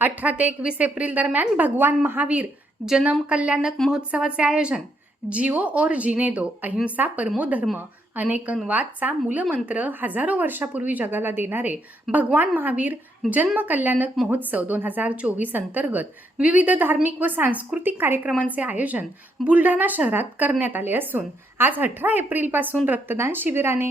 अठरा ते एकवीस एप्रिल दरम्यान भगवान महावीर जनम कल्याणक महोत्सवाचे आयोजन. जिओ और जिने दो अहिंसा परमो धर्म अनेकनवादचा मूलमंत्र हजारो वर्षापूर्वी जगाला देणारे भगवान महावीर जन्म कल्याणक महोत्सव दोन हजार चोवीस अंतर्गत विविध धार्मिक व सांस्कृतिक कार्यक्रमांचे आयोजन बुलढाणा शहरात करण्यात आले असून आज अठरा एप्रिलपासून रक्तदान शिबिराने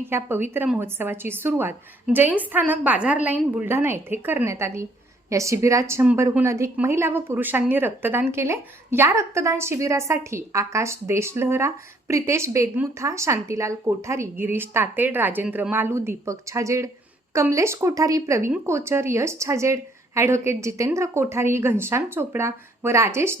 ह्या पवित्र महोत्सवाची सुरुवात जैन स्थानक बाजार लाईन बुलढाणा येथे करण्यात आली. या शिबिरात शंभरहून अधिक महिला व पुरुषांनी रक्तदान केले. या रक्तदान शिबिरासाठी आकाश देशलहरा प्रितेश बेदमुथा शांतीलाल कोठारी गिरीश तातेड राजेंद्र मालू दीपक छाजेड कमलेश कोठारी प्रवीण कोचर यश छाजेड ॲडव्होकेट जितेंद्र कोठारी घनश्याम चोपडा व राजेश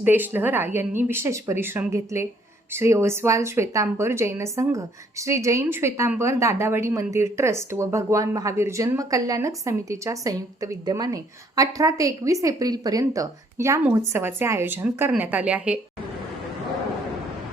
देशलहरा यांनी विशेष परिश्रम घेतले. श्री ओसवाल श्वेतांबर जैन संघ श्री जैन श्वेतांबर दादावाडी मंदिर ट्रस्ट व भगवान महावीर जन्म कल्याणक समितीच्या संयुक्त विद्यमाने अठरा ते एकवीस एप्रिलपर्यंत या महोत्सवाचे आयोजन करण्यात आले आहे.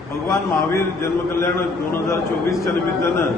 भगवान महावीर जन्मकल्याण दोन हजार चोवीसच्या निमित्तानं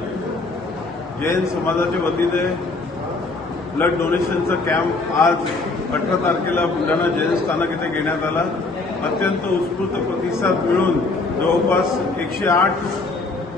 जैन समाजाच्या वतीने ब्लड डोनेशनचा कॅम्प आज अठरा तारखेला बुलढाणा जैन स्थानक येथे घेण्यात आला. अत्यंत उत्स्फूर्त प्रतिसाद मिळून जवळपास एकशे आठ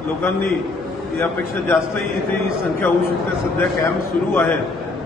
लोकांनी यापेक्षा जास्तही इथे ही संख्या होऊ शकते. सध्या कॅम्प सुरू आहे.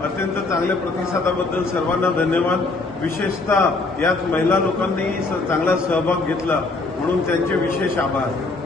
अत्यंत चांगल्या प्रतिसादाबद्दल सर्वांना धन्यवाद. विशेषतः यात महिला लोकांनीही स- चांगला सहभाग घेतला. म्हणून त्यांचे विशेष आभार.